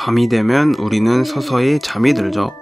밤이 되면 우리는 서서히 잠이 들죠.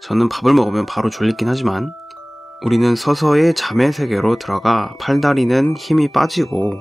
저는 밥을 먹으면 바로 졸리긴 하지만 우리는 서서히 잠의 세계로 들어가 팔다리는 힘이 빠지고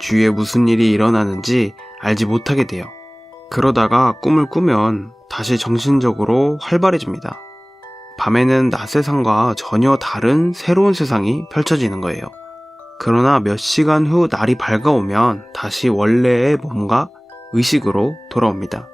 주위에 무슨 일이 일어나는지 알지 못하게 돼요. 그러다가 꿈을 꾸면 다시 정신적으로 활발해집니다. 밤에는 낮 세상과 전혀 다른 새로운 세상이 펼쳐지는 거예요. 그러나 몇 시간 후 날이 밝아오면 다시 원래의 몸과 의식으로 돌아옵니다.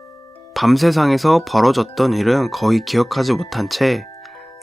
밤 세상에서 벌어졌던 일은 거의 기억하지 못한 채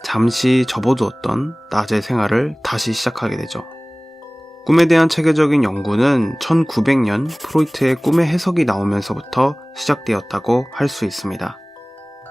잠시 접어두었던 낮의 생활을 다시 시작하게 되죠. 꿈에 대한 체계적인 연구는 1900년 프로이트의 꿈의 해석이 나오면서부터 시작되었다고 할 수 있습니다.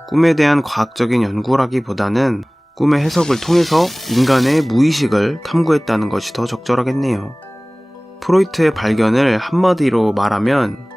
꿈에 대한 과학적인 연구라기보다는 꿈의 해석을 통해서 인간의 무의식을 탐구했다는 것이 더 적절하겠네요. 프로이트의 발견을 한마디로 말하면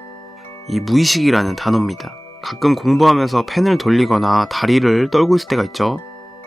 이 무의식이라는 단어입니다. 가끔 공부하면서 펜을 돌리거나 다리를 떨고 있을 때가 있죠.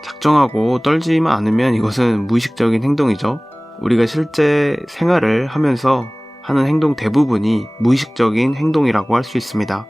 작정하고 떨지만 않으면 이것은 무의식적인 행동이죠. 우리가 실제 생활을 하면서 하는 행동 대부분이 무의식적인 행동이라고 할 수 있습니다.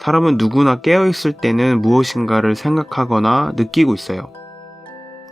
사람은 누구나 깨어있을 때는 무엇인가를 생각하거나 느끼고 있어요.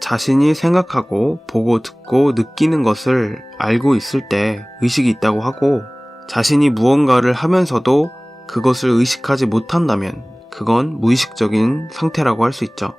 자신이 생각하고 보고 듣고 느끼는 것을 알고 있을 때 의식이 있다고 하고 자신이 무언가를 하면서도 그것을 의식하지 못한다면 그건 무의식적인 상태라고 할 수 있죠.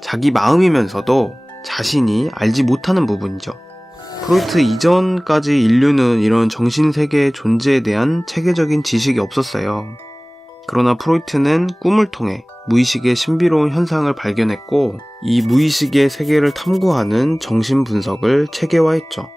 자기 마음이면서도 자신이 알지 못하는 부분이죠. 프로이트 이전까지 인류는 이런 정신세계의 존재에 대한 체계적인 지식이 없었어요. 그러나 프로이트는 꿈을 통해 무의식의 신비로운 현상을 발견했고 이 무의식의 세계를 탐구하는 정신 분석을 체계화했죠.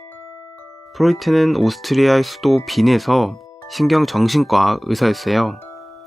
프로이트는 오스트리아의 수도 빈에서 신경정신과 의사였어요.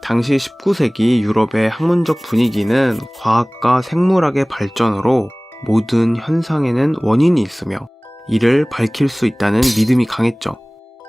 당시 19세기 유럽의 학문적 분위기는 과학과 생물학의 발전으로 모든 현상에는 원인이 있으며 이를 밝힐 수 있다는 믿음이 강했죠.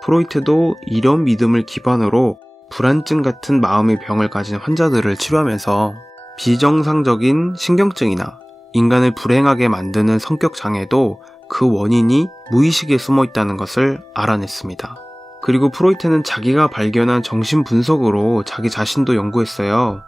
프로이트도 이런 믿음을 기반으로 불안증 같은 마음의 병을 가진 환자들을 치료하면서 비정상적인 신경증이나 인간을 불행하게 만드는 성격 장애도 그 원인이 무의식에 숨어 있다는 것을 알아냈습니다. 그리고 프로이트는 자기가 발견한 정신 분석으로 자기 자신도 연구했어요.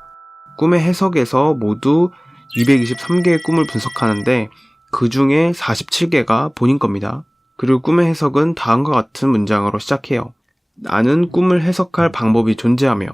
꿈의 해석에서 모두 223개의 꿈을 분석하는데 그 중에 47개가 본인 겁니다. 그리고 꿈의 해석은 다음과 같은 문장으로 시작해요. 나는 꿈을 해석할 방법이 존재하며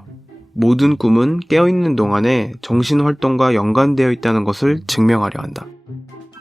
모든 꿈은 깨어있는 동안에 정신활동과 연관되어 있다는 것을 증명하려 한다.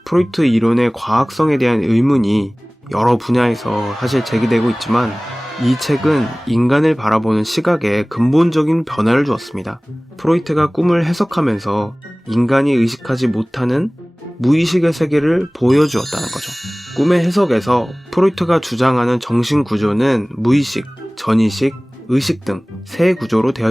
프로이트 이론의 과학성에 대한 의문이 여러 분야에서 사실 제기되고 있지만 이 책은 인간을 바라보는 시각에 근본적인 변화를 주었습니다. 프로이트가 꿈을 해석하면서 인간이 의식하지 못하는 무의식의 세계를 보여주었다는 거죠. 꿈의 해석에서 프로이트가 주장하는 정신 구조는 무의식, 전의식, 의식 등 세 구조로 되어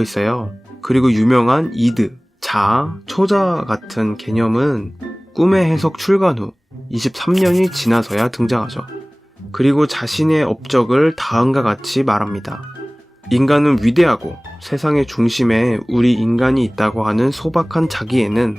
있어요. 그리고 유명한 이드, 자, 초자 같은 개념은 꿈의 해석 출간 후 23년이 지나서야 등장하죠. 그리고 자신의 업적을 다음과 같이 말합니다. 인간은 위대하고 세상의 중심에 우리 인간이 있다고 하는 소박한 자기에는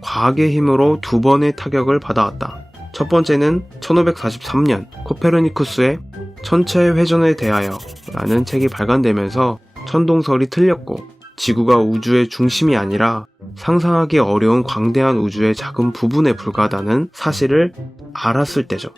과학의 힘으로 두 번의 타격을 받아왔다. 첫 번째는 1543년 코페르니쿠스의 천체의 회전에 대하여 라는 책이 발간되면서 천동설이 틀렸고 지구가 우주의 중심이 아니라 상상하기 어려운 광대한 우주의 작은 부분에 불과하다는 사실을 알았을 때죠.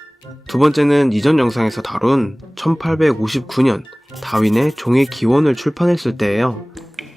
두 번째는 이전 영상에서 다룬 1859년 다윈의 종의 기원을 출판했을 때예요.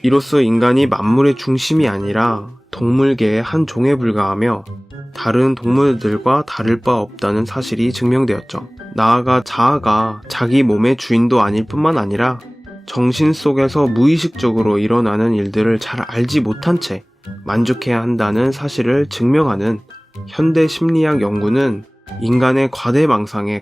이로써 인간이 만물의 중심이 아니라 동물계의 한 종에 불과하며 다른 동물들과 다를 바 없다는 사실이 증명되었죠. 나아가 자아가 자기 몸의 주인도 아닐 뿐만 아니라 정신 속에서 무의식적으로 일어나는 일들을 잘 알지 못한 채 만족해야 한다는 사실을 증명하는 현대 심리학 연구는 인간의 과대망상에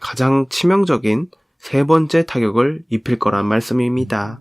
가장 치명적인 세 번째 타격을 입힐 거란 말씀입니다.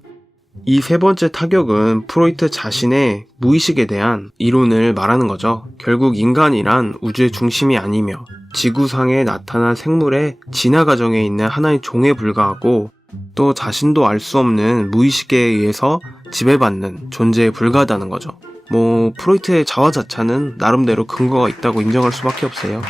이 세 번째 타격은 프로이트 자신의 무의식에 대한 이론을 말하는 거죠. 결국 인간이란 우주의 중심이 아니며 지구상에 나타난 생물의 진화 과정에 있는 하나의 종에 불과하고 또 자신도 알 수 없는 무의식에 의해서 지배받는 존재에 불과하다는 거죠. 뭐 프로이트의 자화자찬은 나름대로 근거가 있다고 인정할 수밖에 없어요.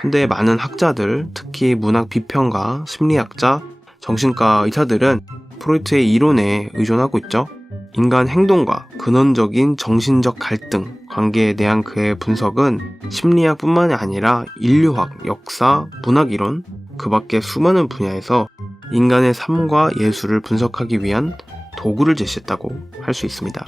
근데 많은 학자들, 특히 문학 비평가, 심리학자, 정신과 의사들은 프로이트의 이론에 의존하고 있죠. 인간 행동과 근원적인 정신적 갈등, 관계에 대한 그의 분석은 심리학뿐만이 아니라 인류학, 역사, 문학 이론, 그 밖에 수많은 분야에서 인간의 삶과 예술을 분석하기 위한 도구를 제시했다고 할 수 있습니다.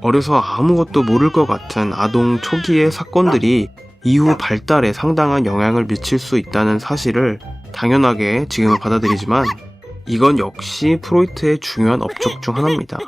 어려서 아무것도 모를 것 같은 아동 초기의 사건들이 이후 발달에 상당한 영향을 미칠 수 있다는 사실을 당연하게 지금은 받아들이지만 이건 역시 프로이트의 중요한 업적 중 하나입니다.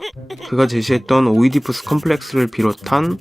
그가 제시했던 오이디푸스 컴플렉스를 비롯한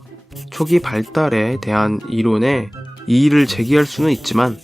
초기 발달에 대한 이론에 이의를 제기할 수는 있지만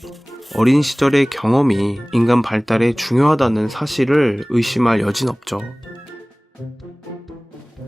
어린 시절의 경험이 인간 발달에 중요하다는 사실을 의심할 여진 없죠.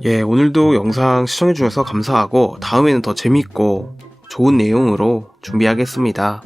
예, 오늘도 영상 시청해주셔서 감사하고 다음에는 더 재밌고 좋은 내용으로 준비하겠습니다.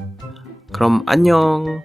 그럼 안녕!